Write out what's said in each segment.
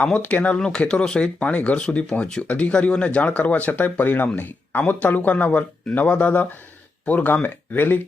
આમોદ કેનાલનું ખેતરો સહિત પાણી ઘર સુધી પહોંચ્યું. અધિકારીઓને જાણ કરવા છતાંય પરિણામ નહીં. આમોદ તાલુકાના નવાદાદાપુર ગામે વેલી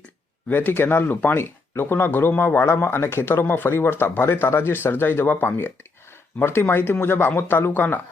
વહેતી કેનાલનું પાણી લોકોના ઘરોમાં, વાડામાં અને ખેતરોમાં ફરી વળતા ભારે તારાજી સર્જાઈ જવા પામી હતી. મળતી માહિતી મુજબ આમોદ તાલુકાના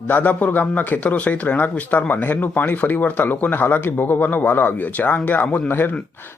દાદાપુર ગામના ખેતરો સહિત રહેણાંક વિસ્તારમાં નહેરનું પાણી ફરી વળતા લોકોને હાલાકી ભોગવવાનો વારો આવ્યો છે. આ અંગે આમોદ નહેર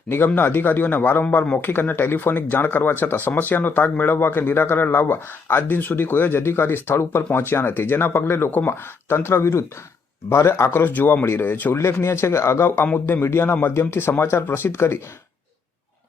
નિગમના અધિકારીઓને વારંવાર મૌખિક અને ટેલિફોનિક જાણ કરવા છતાં સમસ્યાનો તાગ મેળવવા કે નિરાકરણ લાવવા આજ દિન સુધી કોઈ જ અધિકારી સ્થળ ઉપર પહોંચ્યા નથી. જેના પગલે લોકોમાં તંત્ર વિરુદ્ધ ભારે આક્રોશ જોવા મળી રહ્યો છે. ઉલ્લેખનીય છે કે અગાઉ આ મુદ્દે મીડિયાના માધ્યમથી સમાચાર પ્રસિદ્ધ કરી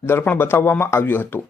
દર્પણ બતાવવામાં આવ્યું હતું.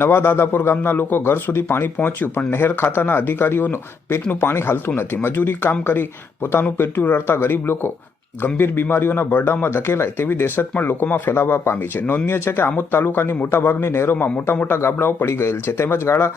નવા દાદાપુર ગામના લોકો ઘર સુધી પાણી પહોંચ્યું, પણ નહેર ખાતાના અધિકારીઓનું પેટનું પાણી હાલતું નથી. મજૂરી કામ કરી પોતાનું પેટું રડતા ગરીબ લોકો ગંભીર બીમારીઓના બરડામાં ધકેલાય તેવી દહેશત પણ લોકોમાં ફેલાવવા પામી છે. નોંધનીય છે કે આમોદ તાલુકાની મોટાભાગની નહેરોમાં મોટા મોટા ગાબડાઓ પડી ગયેલ છે. તેમજ ગાળા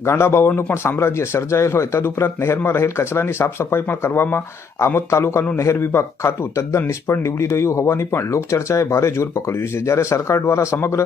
ગાંડા બાવળનું પણ સામ્રાજ્ય સર્જાયેલ હોય, તદુપરાંત નહેરમાં રહેલ કચરાની સાફ સફાઈ પણ કરવામાં આમોદ તાલુકાનું નહેર વિભાગ ખાતું તદ્દન નિષ્ફળ નીવડી રહ્યું હોવાની પણ લોકચર્ચાએ ભારે જોર પકડ્યું છે. જ્યારે સરકાર દ્વારા સમગ્ર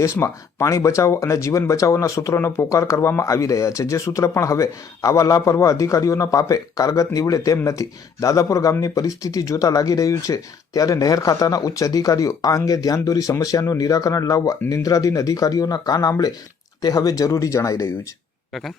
દેશમાં પાણી બચાવો અને જીવન બચાવોના સૂત્રોનો પોકાર કરવામાં આવી રહ્યા છે, જે સૂત્ર પણ હવે આવા લાપરવાહ અધિકારીઓના પાપે કારગત નીવડે તેમ નથી. દાદાપુર ગામની પરિસ્થિતિ જોતા લાગી રહ્યું છે, ત્યારે નહેર ખાતાના ઉચ્ચ અધિકારીઓ આ અંગે ધ્યાન દોરી સમસ્યાનું નિરાકરણ લાવવા નિંદ્રાધીન અધિકારીઓના કાન આંબળે તે હવે જરૂરી જણાઈ રહ્યું છે. કાકા?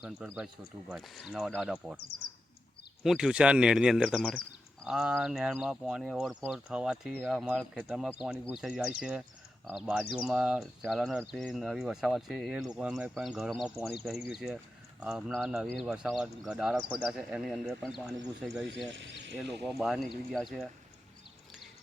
ગણપતભાઈ છોટુભાઈ નવા દાદાપોર શું થયું છે આ નેળની અંદર તમારે? આ નહેરમાં પાણી ઓવરફોર થવાથી અમારા ખેતરમાં પાણી ઘૂસાઈ જાય છે. બાજુમાં ચાલન અર્થે નવી વસાવટ છે. એ લોકોને પણ ઘરમાં પાણી પહી ગયું છે. હમણાં નવી વસાવટ ગડારા ખોદા છે. એની અંદર પણ પાણી ઘૂસાઈ ગયું છે. એ લોકો બહાર નીકળી ગયા છે.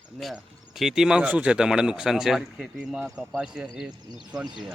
અને ખેતીમાં શું છે? તમારે નુકસાન છે? ખેતીમાં કપાસ છે. એ નુકસાન છે.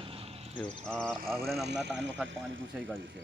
હવે હમણાં ત્રણ વખત પાણી ઘૂસાઈ ગયું છે.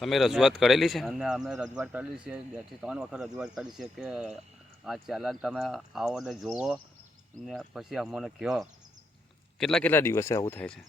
તમે રજૂઆત કરેલી છે? અને અમે રજૂઆત કરેલી છે બેથી ત્રણ વખત રજૂઆત કરી છે કે આ ચેલેન્જ તમે આવો ને જુઓ ને પછી અમને કહો. કેટલા કેટલા દિવસે આવું થાય છે?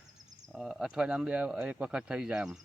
અઠવાડિયામાં બે એક વખત થઈ જાય એમ.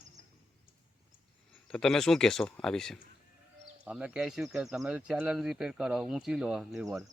તો તમે શું કહેશો આ વિશે? અમે કહીશું કે તમે ચેલેન્જ રિપેર કરો ઊંચી લો લેવલ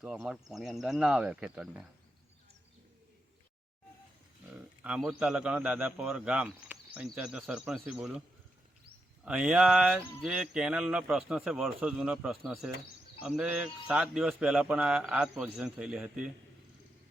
તો અમારું પાણી અંદર ના આવે ખેતરને. આમોદ તાલુકાના દાદાપોર ગામ, પંચાયતનો શ્રી બોલું. અહીંયા જે કેનલનો પ્રશ્ન છે, વર્ષો જૂનો પ્રશ્ન છે, અમને સાત દિવસ પહેલાં પણ આ આ પોઝિશન થયેલી હતી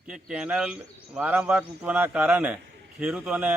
કે કેનલ વારંવાર તૂટવાના કારણે ખેડૂતોને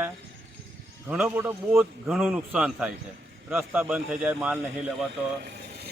ઘણો મોટો બહુ ઘણું નુકસાન થાય છે. રસ્તા બંધ થઈ જાય, માલ નહીં લેવાતો.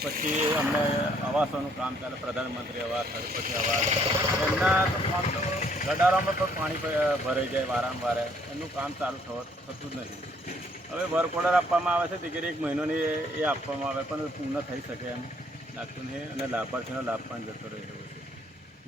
પછી અમને આવાસોનું કામ ચાલે પ્રધાનમંત્રી આવાસ સરપંચ આવાસ, એમના કામ ગડારામાં પણ પાણી ભરાઈ જાય વારંવાર, એમનું કામ ચાલુ થતું જ નથી. હવે વર્ક ઓર્ડર આપવામાં આવે છે ટિકિટ એક મહિનોની એ આપવામાં આવે, પણ પૂર્ણ થઈ શકે એમ. લાગતું નહીં અને લાભાર્થીનો લાભ પણ જતો રહે એવો છે.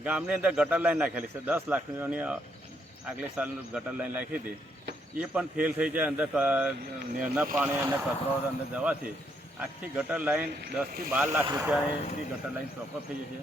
ગામની અંદર ગટર લાઈન નાખેલી છે. દસ લાખની આગલે સાલ ગટર લાઈન નાખી હતી. એ પણ ફેલ થઈ જાય, અંદર નહેરના પાણી અને કચરો અંદર જવાથી. આખી ગટર લાઈન દસથી બાર લાખ રૂપિયાની ગટર લાઈન ચોકઅપ થઈ છે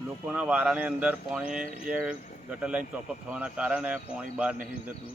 લોકોના વારાની અંદર પાણી એ ગટર લાઈન ચોકઅપ થવાના કારણે પાણી બહાર નહીં જતું.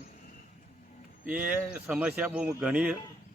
એ સમસ્યા બહુ ઘણી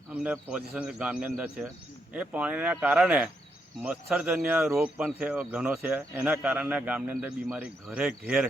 અમને પોઝિશન ગામની અંદર છે. એ પાણીના કારણે મચ્છરજન્ય રોગ પણ છે, ઘણો છે. એના કારણે ગામની અંદર બીમારી ઘરે ઘેર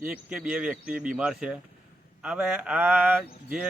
એક કે બે વ્યક્તિ બીમાર છે. હવે આ જે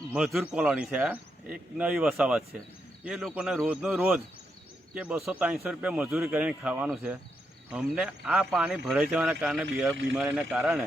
મજૂર કોલોની છે, એક નવી વસાવત છે. એ લોકોને રોજનો રોજ કે બસો ત્રણસો રૂપિયા મજૂરી કરીને ખાવાનું છે. અમને આ પાણી ભરાઈ જવાના કારણે બીમારીના કારણે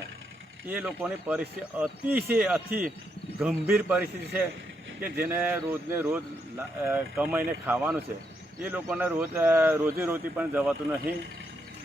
એ લોકોની પરિસ્થિતિ અતિશય અતિ ગંભીર પરિસ્થિતિ છે કે જેને રોજને રોજ કમાઈને ખાવાનું છે. એ લોકોને રોજ રોજીરોટી પણ જવાતું નહીં.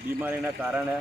બીમારીના કારણે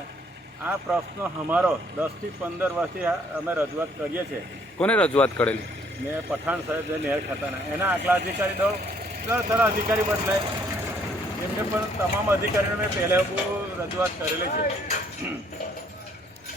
આ પ્રશ્ન અમારો દસથી પંદર વર્ષથી અમે રજૂઆત કરીએ છીએ. કોને રજૂઆત કરેલી? મેં પઠાણ સાહેબ જે નહેર ખાતાના. એના આટલા અધિકારી દઉં દર સર અધિકારી બદલાય એમને પણ તમામ અધિકારીઓને મેં પહેલાં બહુ રજૂઆત કરેલી છે.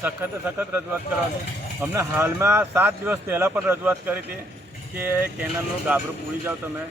સખત સખત રજૂઆત કરવાની. અમને હાલમાં સાત દિવસ પહેલાં પણ રજૂઆત કરી હતી કે કેનલનું ગાબરું પૂરી જાઓ તમે.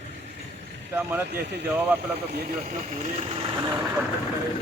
ત્યાં મને ત્યાંથી જવાબ આપેલો તો બે દિવસનું પૂરી અને કમ્પ્લીટ કરી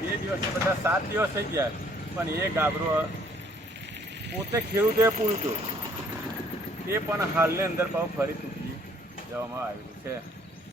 બે દિવસને બધા સાત દિવસ થઈ ગયા, પણ એ ગાબરું પોતે ખેડૂતોએ પૂરું હતું તે પણ હાલની અંદર બહુ ફરી તૂટી જવામાં આવેલું છે.